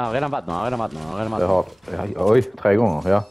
Jag har redan varit några, jag har redan varit några, jag har redan varit oj, tre gånger, ja.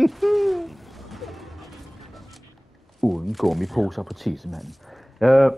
en gummipåse på tismen. Uh,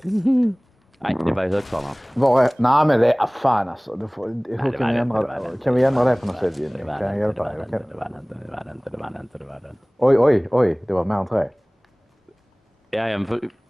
Nej, det var i högtalaren. var är... Nej men det är... Fan alltså. Du får, hur det kan vi ändra det Kan vi ändra det på något sätt Kan jag hjälpa dig? det var det inte, det var det inte, det var det inte, det var det inte. Oj, oj, oj. Det var mer än tre. Ja,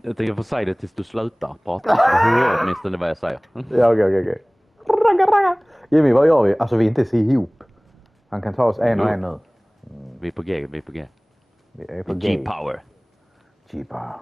jag tänker få säga det tills du slutar prata. Så du hör åtminstone vad jag säger. Ja, okej, okej, okej. Ragga. Jimmy, vad gör vi? Alltså vi är inte ens ihop. Han kan ta oss en och en nu. Vi är på G, vi är på G. Vi är på G. G-power. G-power.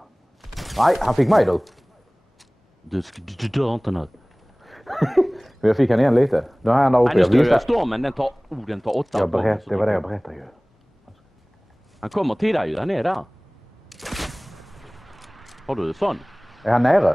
Nej, han fick mig du. Du, du, du dör inte nu. Men jag fick han igen lite. Nu har han där Nej, uppe. nu Jag står stormen, den tar, oh, den tar åtta Jag berätt, det var det då- jag berättade ju. Han kommer till dig ju, han är där. Har du en sån? Är han nere?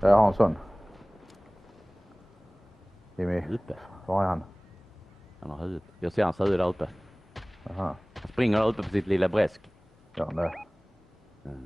Jag har en sån. Jimmy, Uppe. var är han? Han har huvudet. Jag ser hans huvud där uppe. Aha. Han springer där uppe på sitt lilla bräsk. Ja, där. Han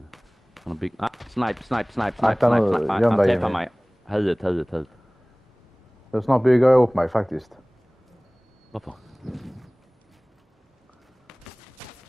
har byggt... Ah, snipe, snipe, snipe, snipe, Akta nu, snipe, snipe. Han, han träffar mig. Huvudet, huvudet, huvudet. Jag snart bygger jag upp mig faktiskt. Varför?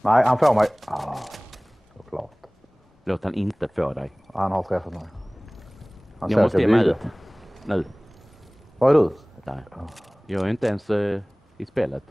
Nej, han får mig. Ah, såklart. Låt han inte få dig. Han har träffat mig. Han Jag måste ge mig ut. Nu. Var är du? Där. Jag är inte ens eh, i spelet.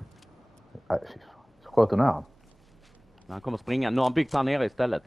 Nej, fy fan. Så sköt du ner han? Han kommer springa. Nu har han byggt här nere istället.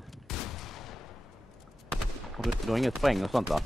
Har Du, du har inget spräng och sånt va?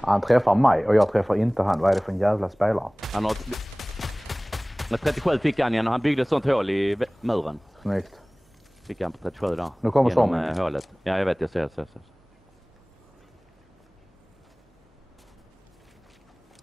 Han träffar mig och jag träffar inte han. Vad är det för en jävla spelare? Han har... Med 37 fick han igen och han byggde ett sånt hål i muren. Snyggt. Fick han på 37 där. Nu kommer Genom stormen. eh, hålet. Ja, jag vet. Jag ser, jag ser. Jag ser.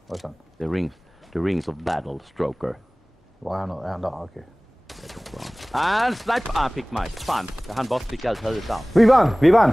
Och sen? The rings, the rings of battle stroker. Var är han nu? Är han där? Okej. Ah, han sniper! Ah, han fick mig. Fan, han bara stick ut huvudet där. Vi vann! Vi vann!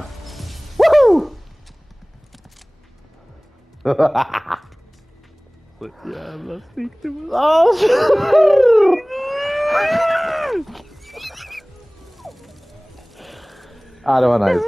Woho! Så jävla snyggt det var. Ja, det var nice.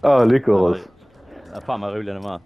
Ja, lyckades. Ja, fan vad rolig den var.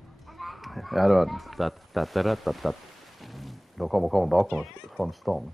Ja, det var den. Tat, tat, tat. De kommer komma bakom oss från stormen.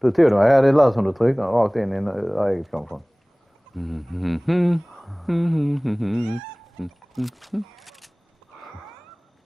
Du tog den? Ja, det lät som du tryckte den rakt in i där ägget kom från.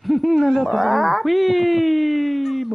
Den låter som... Wii!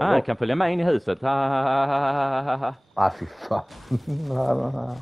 Ah, jag kan följa med in i huset. Ha, ha, ha, ha, ha, ha. Ah, fy fan.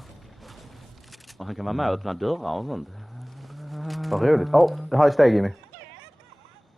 Och han kan vara med och öppna dörrar och sånt. Vad roligt. Åh, oh, här är steg Jimmy.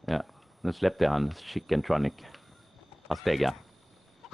Ja, nu släppte han chicken tronic. Han steg ja.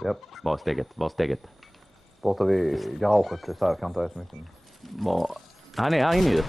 Japp. Bara steget, bara steget. Borta vid garaget. Säger jag kan inte så mycket. Bara... Han är här inne ju.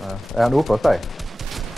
Ja. Är han uppe hos dig?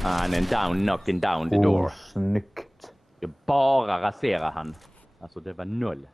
Han är down, knocking down the door. Oh, snyggt. Jag bara raserar han. Alltså det var noll.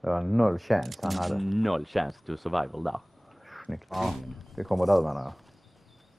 Det var noll chans han hade. Noll chance to survival där. Snyggt. Ja, vi kommer dö menar jag.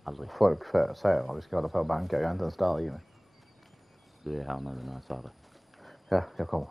Aldrig. Folk för- säger att vi ska hålla på och banka. Jag är inte ens där Jimmy. Du är här nu när jag sa det. Ja, jag kommer.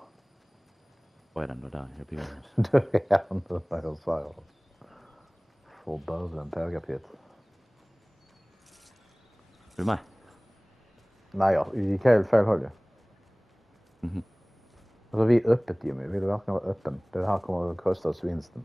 Var är den då där? Jag hus. Du är inte när jag säger det. Får böven pågapet. Är du med? Nej, jag gick helt fel håll ju. Mhm. Alltså vi är öppet Jimmy. Vill du verkligen vara öppen? Det här kommer att kosta oss vinsten.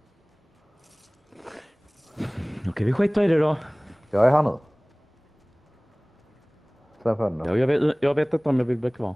Okej, vi skiter i det då. Jag är här nu. Släpp då. Ja, jag, vet, jag vet inte om jag vill bli kvar.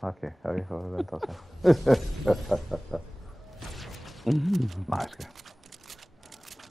Okej, ja, vi får vänta och se. Nej, jag ska.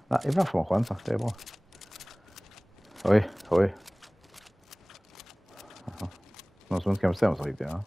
Nej, ibland får man skämta. Det är bra. Oj, oj. Jaha. Någon som inte kan bestämma sig riktigt, ja.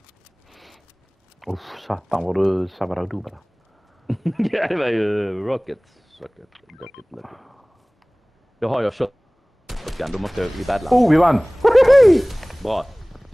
Uff, satan vad du sabbaradubada. ja, det var ju Rocket. Rocket, Rocket, Rocket. Har jag kört shotgun, då måste jag vi battla. Oh, vi vann! Bra.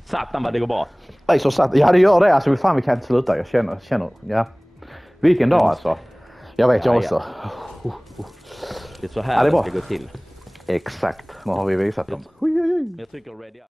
Satan vad det går bra. Nej, så satt. Ja, det gör det. Alltså, fan vi kan inte sluta. Jag känner, känner, ja. Vilken dag alltså. Jag vet Ja, jag ja. också. Det är så Ja, här det är det bra. ska gå till. Exakt. Nu har vi visat dem. Jag trycker ready.